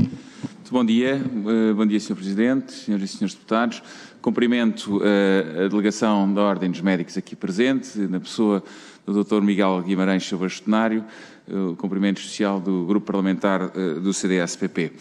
Muito bom dia, uh, bom dia Sr. Presidente, Senhoras e Senhores Deputados. Cumprimento uh, a delegação da Ordem dos Médicos aqui presente, na pessoa do Dr. Miguel Guimarães seu bastonário, uh, cumprimento especial do Grupo Parlamentar do CDS-PP.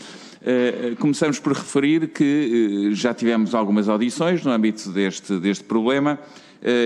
Começamos por referir que já tivemos algumas audições no âmbito deste, deste problema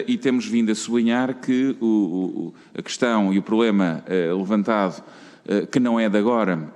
e temos vindo a sublinhar que o, a questão e o problema levantado, que não é de agora,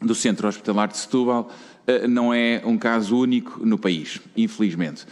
do Centro Hospitalar de Setúbal eh, não é um caso único no país, infelizmente.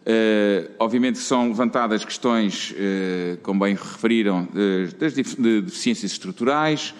Uh, obviamente são levantadas questões, uh, como bem referiram, de deficiências estruturais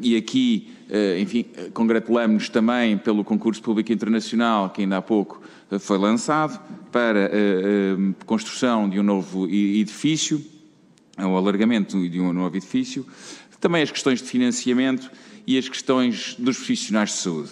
e aqui, enfim, congratulamos-nos também pelo concurso público internacional que ainda há pouco foi lançado para a construção de um novo edifício, o alargamento de um novo edifício, também as questões de financiamento e as questões dos profissionais de saúde.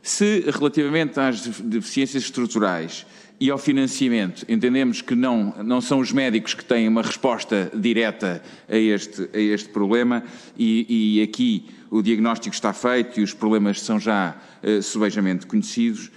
Se, relativamente às deficiências estruturais e ao financiamento, entendemos que não, não são os médicos que têm uma resposta direta a este, a este problema e, e aqui o diagnóstico está feito e os problemas são já uh, subejamente conhecidos.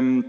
Um, uh,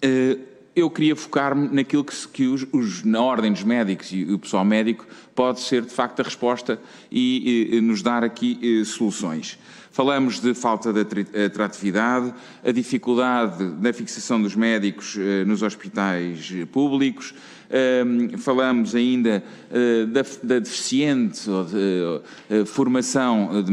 eh, eu queria focar-me naquilo que, que os, os, na ordem dos médicos e o pessoal médico pode ser de facto a resposta e, e nos dar aqui e, soluções. Falamos de falta de atratividade, a dificuldade na fixação dos médicos eh, nos hospitais públicos, ehm, falamos ainda eh, da, da deficiente de, eh, formação de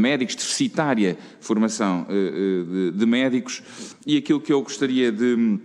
médicos, deficitária formação de, de médicos, e aquilo que eu gostaria de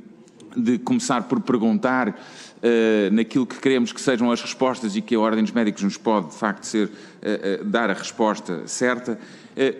de começar por perguntar uh, naquilo que queremos que sejam as respostas e que a Ordem dos Médicos nos pode, de facto, ser, uh, uh, dar a resposta certa,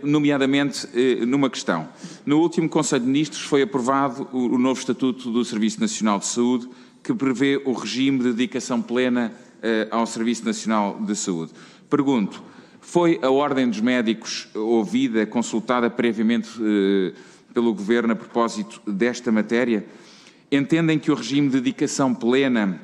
nomeadamente numa questão. No último Conselho de Ministros foi aprovado o, o, novo Estatuto do Serviço Nacional de Saúde, que prevê o regime de dedicação plena ao Serviço Nacional de Saúde. Pergunto, foi a Ordem dos Médicos ouvida, consultada previamente pelo Governo a propósito desta matéria? Entendem que o regime de dedicação plena,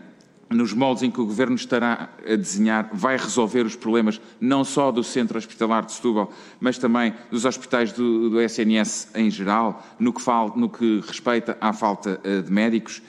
nos moldes em que o Governo estará a desenhar, vai resolver os problemas não só do Centro Hospitalar de Setúbal, mas também dos hospitais do, do SNS em geral, no que, fal, no que respeita à falta uh, de médicos?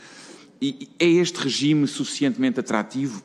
E é este regime suficientemente atrativo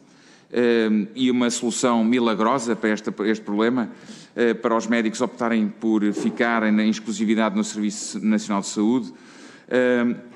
uh, e uma solução milagrosa para, para este problema? Uh, para os médicos optarem por ficarem na exclusividade no Serviço Nacional de Saúde?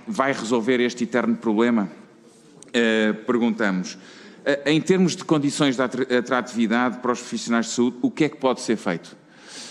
Vai resolver este eterno problema? Uh, perguntamos. Uh, em termos de condições de atratividade para os profissionais de saúde, o que é que pode ser feito?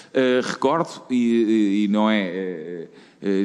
Uh, recordo, e, não é,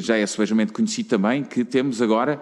já é subejamente conhecido também, que temos agora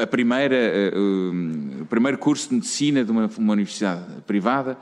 a primeira, o primeiro curso de medicina de uma universidade privada,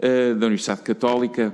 da Universidade Católica,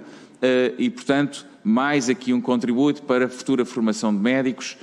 e, portanto, mais aqui um contributo para a futura formação de médicos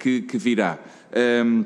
que, que virá. Um,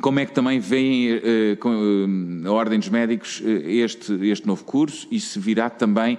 como é que também vem uh, a Ordem dos Médicos este, este novo curso e se virá também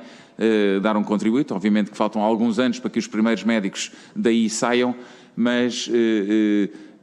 dar um contributo? Obviamente que faltam alguns anos para que os primeiros médicos daí saiam, mas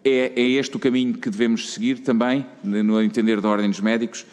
é, é, este o caminho que devemos seguir também, no entender da Ordem dos Médicos.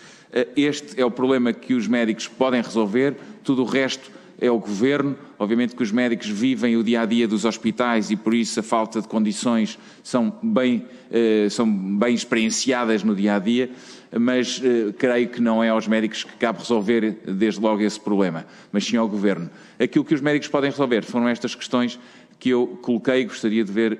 este é o problema que os médicos podem resolver, tudo o resto é o governo. Obviamente que os médicos vivem o dia a dia dos hospitais e por isso a falta de condições são bem, eh, são bem experienciadas no dia a dia, mas eh, creio que não é aos médicos que cabe resolver desde logo esse problema, mas sim ao governo. Aquilo que os médicos podem resolver foram estas questões que eu coloquei e gostaria de ver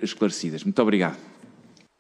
esclarecidas. Muito obrigado.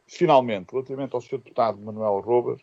Finalmente, relativamente ao Sr. Deputado Manuel Robas,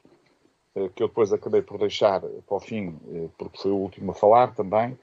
eh, que eu depois acabei por deixar para o fim, porque foi o último a falar também,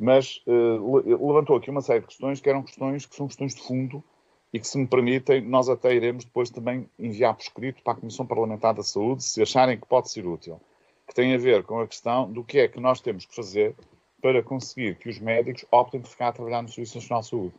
mas uh, levantou aqui uma série de questões que eram questões que são questões de fundo e que, se me permitem, nós até iremos depois também enviar por escrito para a Comissão Parlamentar da Saúde, se acharem que pode ser útil, que tem a ver com a questão do que é que nós temos que fazer para conseguir que os médicos optem por ficar a trabalhar no Serviço Nacional de Saúde.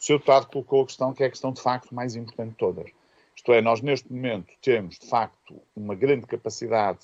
O Sr. Deputado colocou a questão que é a questão de facto mais importante de todas. Isto é, nós neste momento temos de facto uma grande capacidade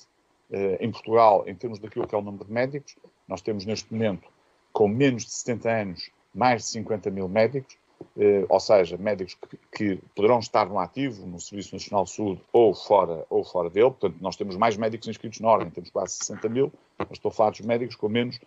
eh, em Portugal em termos daquilo que é o número de médicos. Nós temos neste momento com menos de 70 anos, mais de 50 mil médicos, eh, ou seja, médicos que, que, poderão estar no ativo, no Serviço Nacional de Saúde ou fora, ou fora dele. Portanto, nós temos mais médicos inscritos na ordem, temos quase 60 mil, mas estou a falar dos médicos com menos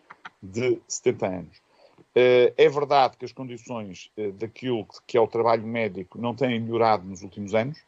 de 70 anos. Eh, é verdade que as condições eh, daquilo que é o trabalho médico não têm melhorado nos últimos anos,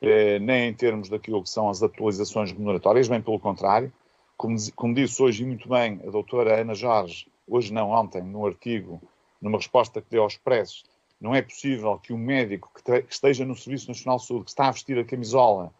eh, nem em termos daquilo que são as atualizações remuneratórias, bem pelo contrário. Como, como disse hoje muito bem a doutora Ana Jorge, hoje não, ontem, num artigo, numa resposta que deu aos Expressos, não é possível que um médico que, que esteja no Serviço Nacional de Saúde, que está a vestir a camisola,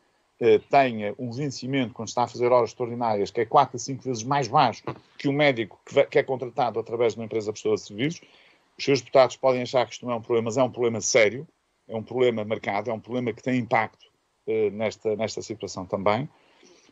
eh, tenha um vencimento quando está a fazer horas extraordinárias que é 4 a 5 vezes mais baixo que o médico que, que é contratado através de uma empresa prestadora de serviços. Os seus deputados podem achar que isto não é um problema, mas é um problema sério, é um problema marcado, é um problema que tem impacto eh, nesta, nesta situação também.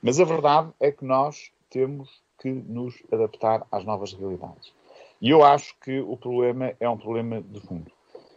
Mas a verdade é que nós temos que nos adaptar às novas realidades. E eu acho que o problema é um problema de fundo.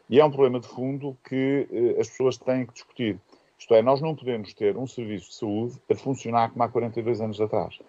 E é um problema de fundo que eh, as pessoas têm que discutir. Isto é, nós não podemos ter um serviço de saúde a funcionar como há 42 anos atrás.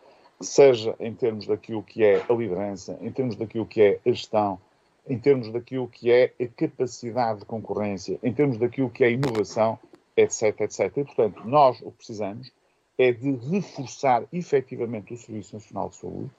Seja em termos daquilo que é a liderança, em termos daquilo que é a gestão, em termos daquilo que é a capacidade de concorrência, em termos daquilo que é a inovação, etc, etc. E, portanto, nós o que precisamos é de reforçar efetivamente o Serviço Nacional de Saúde,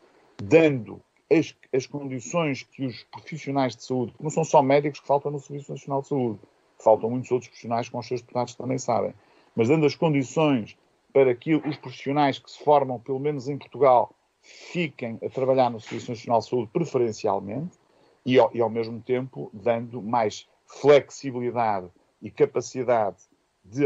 dando as, as condições que os profissionais de saúde, não são só médicos que faltam no Serviço Nacional de Saúde, faltam muitos outros profissionais, como os seus deputados também sabem, mas dando as condições para que os profissionais que se formam, pelo menos em Portugal, fiquem a trabalhar no Serviço Nacional de Saúde preferencialmente e ao, e ao mesmo tempo dando mais flexibilidade e capacidade de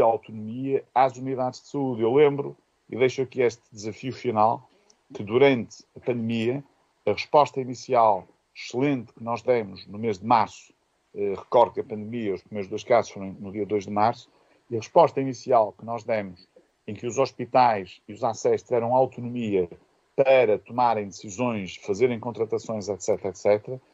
autonomia às unidades de saúde. Eu lembro, e deixo aqui este desafio final, que durante a pandemia, a resposta inicial excelente que nós demos no mês de março eh, recordo que a pandemia, os primeiros dois casos foram no dia 2 de março, e a resposta inicial que nós demos, em que os hospitais e os ACES tiveram autonomia para tomarem decisões, fazerem contratações, etc., etc.,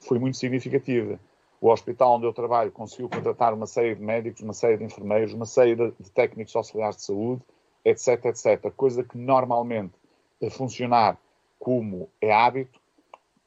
foi muito significativa. O hospital onde eu trabalho conseguiu contratar uma série de médicos, uma série de enfermeiros, uma série de, técnicos auxiliares de saúde, etc., etc., coisa que normalmente a funcionar como é hábito,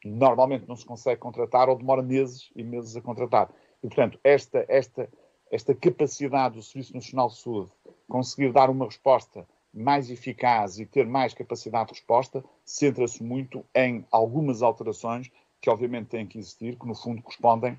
normalmente não se consegue contratar ou demora meses e meses a contratar. E, portanto, esta, esta, esta capacidade do Serviço Nacional de Saúde conseguir dar uma resposta mais eficaz e ter mais capacidade de resposta centra-se muito em algumas alterações que, obviamente, têm que existir, que, no fundo, correspondem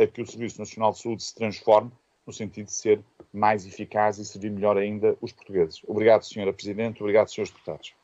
a que o Serviço Nacional de Saúde se transforme no sentido de ser mais eficaz e servir melhor ainda os portugueses. Obrigado, Sra. Presidente. Obrigado, Srs. Deputados.